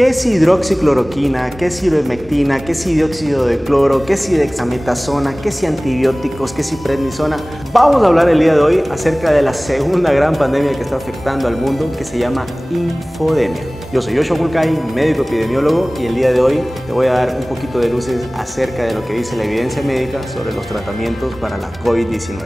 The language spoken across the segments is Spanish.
¿Qué es hidroxicloroquina? ¿Qué es ivermectina? ¿Qué es dióxido de cloro? ¿Qué es dexametasona? ¿Qué es antibióticos? ¿Qué es prednisona? Vamos a hablar el día de hoy acerca de la segunda gran pandemia que está afectando al mundo que se llama infodemia. Yo soy Yoshua Kulkai, médico epidemiólogo y el día de hoy te voy a dar un poquito de luces acerca de lo que dice la evidencia médica sobre los tratamientos para la COVID-19.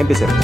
Empecemos.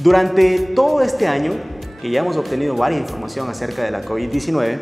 Durante todo este año que ya hemos obtenido varias información acerca de la COVID-19,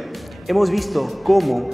hemos visto cómo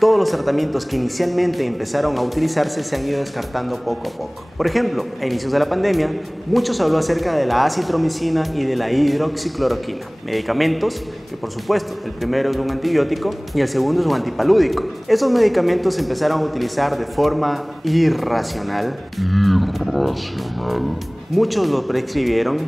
todos los tratamientos que inicialmente empezaron a utilizarse se han ido descartando poco a poco. Por ejemplo, a inicios de la pandemia, muchos habló acerca de la acitromicina y de la hidroxicloroquina, medicamentos que por supuesto, el primero es un antibiótico y el segundo es un antipalúdico. Esos medicamentos se empezaron a utilizar de forma irracional. Irracional. Muchos lo prescribieron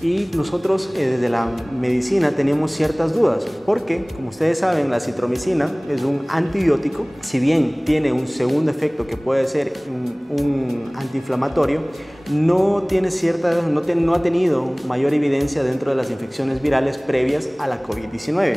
y nosotros eh, desde la medicina teníamos ciertas dudas porque, como ustedes saben, la citromicina es un antibiótico, si bien tiene un segundo efecto que puede ser un, antiinflamatorio, no, tiene cierta, no, no ha tenido mayor evidencia dentro de las infecciones virales previas a la COVID-19.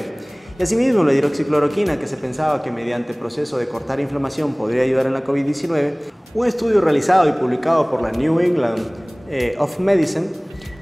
Y asimismo, la hidroxicloroquina, que se pensaba que mediante proceso de cortar inflamación podría ayudar en la COVID-19, un estudio realizado y publicado por la New England eh, of Medicine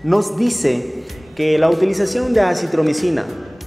nos dice que la utilización de acitromicina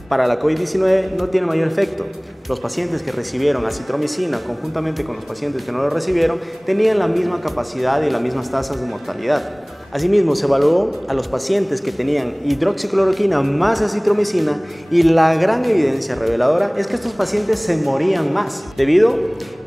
para la COVID-19 no tiene mayor efecto. Los pacientes que recibieron acitromicina conjuntamente con los pacientes que no lo recibieron tenían la misma capacidad y las mismas tasas de mortalidad. Asimismo, se evaluó a los pacientes que tenían hidroxicloroquina más acitromicina y la gran evidencia reveladora es que estos pacientes se morían más debido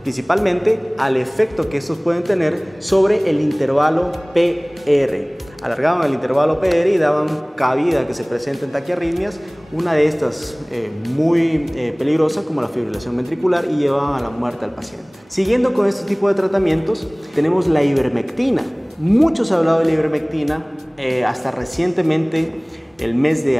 principalmente al efecto que estos pueden tener sobre el intervalo PR alargaban el intervalo PR y daban cabida a que se presenten taquiarritmias, una de estas eh, muy eh, peligrosa como la fibrilación ventricular y llevaban a la muerte al paciente. Siguiendo con este tipo de tratamientos, tenemos la ivermectina. Muchos han hablado de la ivermectina, eh, hasta recientemente el mes de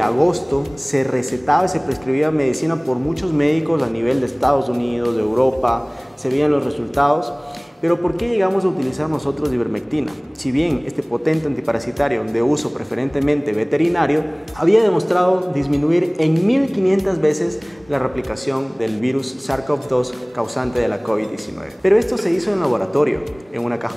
agosto se recetaba y se prescribía medicina por muchos médicos a nivel de Estados Unidos, de Europa, se veían los resultados pero ¿por qué llegamos a utilizar nosotros ivermectina? Si bien este potente antiparasitario de uso preferentemente veterinario había demostrado disminuir en 1500 veces la replicación del virus SARS-CoV-2 causante de la COVID-19. Pero esto se hizo en laboratorio, en una caja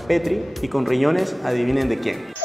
Petri y con riñones, adivinen de quién.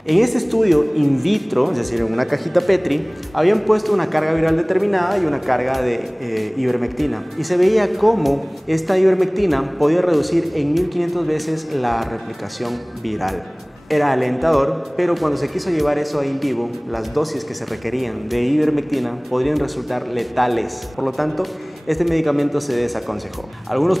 En este estudio in vitro, es decir, en una cajita Petri, habían puesto una carga viral determinada y una carga de eh, ivermectina. Y se veía cómo esta ivermectina podía reducir en 1500 veces la replicación viral. Era alentador, pero cuando se quiso llevar eso a in vivo, las dosis que se requerían de ivermectina podrían resultar letales. Por lo tanto, este medicamento se desaconsejó. A algunos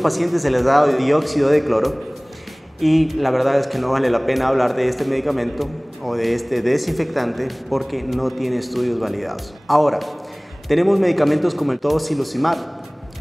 pacientes se les da dióxido de cloro y la verdad es que no vale la pena hablar de este medicamento o de este desinfectante porque no tiene estudios validados. Ahora, tenemos medicamentos como el tocilizumab,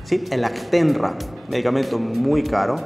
¿sí? el Actenra, medicamento muy caro,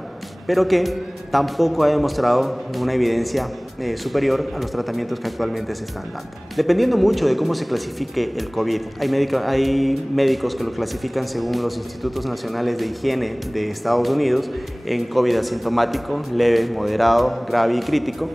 pero que tampoco ha demostrado una evidencia eh, superior a los tratamientos que actualmente se están dando. Dependiendo mucho de cómo se clasifique el COVID, hay, hay médicos que lo clasifican según los institutos nacionales de higiene de Estados Unidos en COVID asintomático, leve, moderado, grave y crítico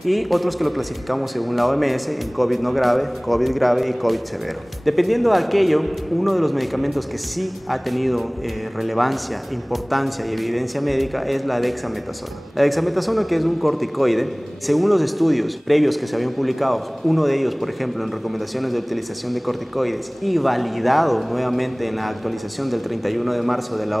y otros que lo clasificamos según la OMS en COVID no grave, COVID grave y COVID severo. Dependiendo de aquello, uno de los medicamentos que sí ha tenido eh, relevancia, importancia y evidencia médica es la dexametasona. La dexametasona que es un corticoide, según los estudios previos que se habían publicado, uno de ellos por ejemplo en recomendaciones de utilización de corticoides y validado nuevamente en la actualización del 31 de marzo de la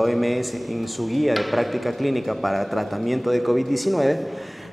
OMS en su guía de práctica clínica para tratamiento de COVID-19,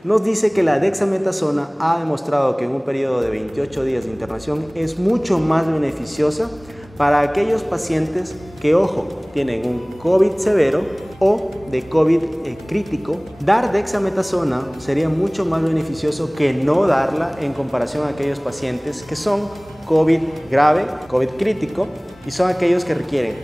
nos dice que la dexametasona ha demostrado que en un periodo de 28 días de internación es mucho más beneficiosa para aquellos pacientes que, ojo, tienen un COVID severo o de COVID eh, crítico, dar dexametasona sería mucho más beneficioso que no darla en comparación a aquellos pacientes que son COVID grave, COVID crítico y son aquellos que requieren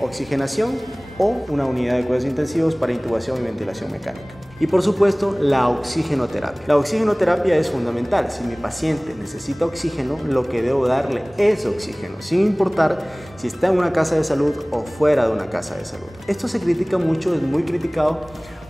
oxigenación o una unidad de cuidados intensivos para intubación y ventilación mecánica. Y por supuesto, la oxigenoterapia. La oxigenoterapia es fundamental. Si mi paciente necesita oxígeno, lo que debo darle es oxígeno, sin importar si está en una casa de salud o fuera de una casa de salud. Esto se critica mucho, es muy criticado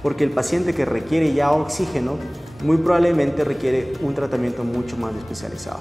porque el paciente que requiere ya oxígeno muy probablemente requiere un tratamiento mucho más especializado.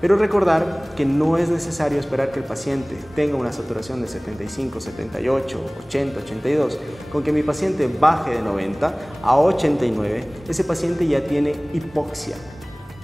Pero recordar que no es necesario esperar que el paciente tenga una saturación de 75, 78, 80, 82. Con que mi paciente baje de 90 a 89, ese paciente ya tiene hipoxia.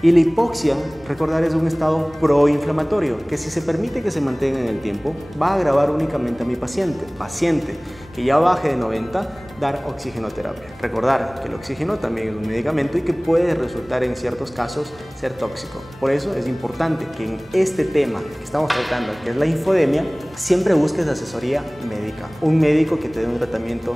Y la hipoxia, recordar, es un estado proinflamatorio que si se permite que se mantenga en el tiempo, va a agravar únicamente a mi paciente. Paciente que ya baje de 90, dar oxigenoterapia. Recordar que el oxígeno también es un medicamento y que puede resultar en ciertos casos ser tóxico. Por eso es importante que en este tema que estamos tratando, que es la infodemia, siempre busques asesoría médica. Un médico que te dé un tratamiento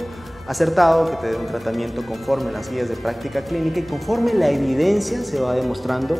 acertado, que te dé un tratamiento conforme las guías de práctica clínica y conforme la evidencia se va demostrando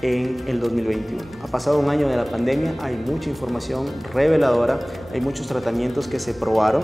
en el 2021. Ha pasado un año de la pandemia, hay mucha información reveladora, hay muchos tratamientos que se probaron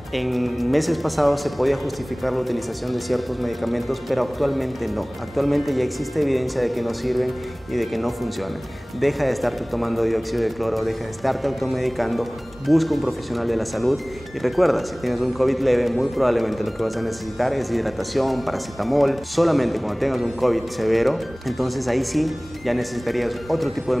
en meses pasados se podía justificar la utilización de ciertos medicamentos, pero actualmente no. Actualmente ya existe evidencia de que no sirven y de que no funcionan. Deja de estarte tomando dióxido de cloro, deja de estarte automedicando, busca un profesional de la salud y recuerda, si tienes un COVID leve, muy probablemente lo que vas a necesitar es hidratación, paracetamol. Solamente cuando tengas un COVID severo, entonces ahí sí ya necesitarías otro tipo de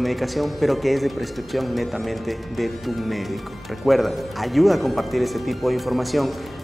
medicación, pero que es de prescripción netamente de tu médico. Recuerda, ayuda a compartir este tipo de información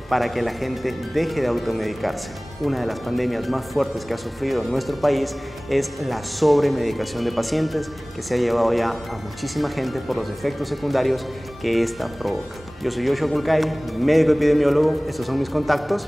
para que la gente deje de automedicarse. Una de las pandemias más fuertes que ha sufrido nuestro país es la sobremedicación de pacientes que se ha llevado ya a muchísima gente por los efectos secundarios que esta provoca. Yo soy Joshua Kulkai, médico epidemiólogo, estos son mis contactos,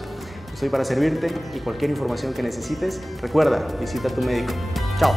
estoy para servirte y cualquier información que necesites, recuerda, visita a tu médico. Chao.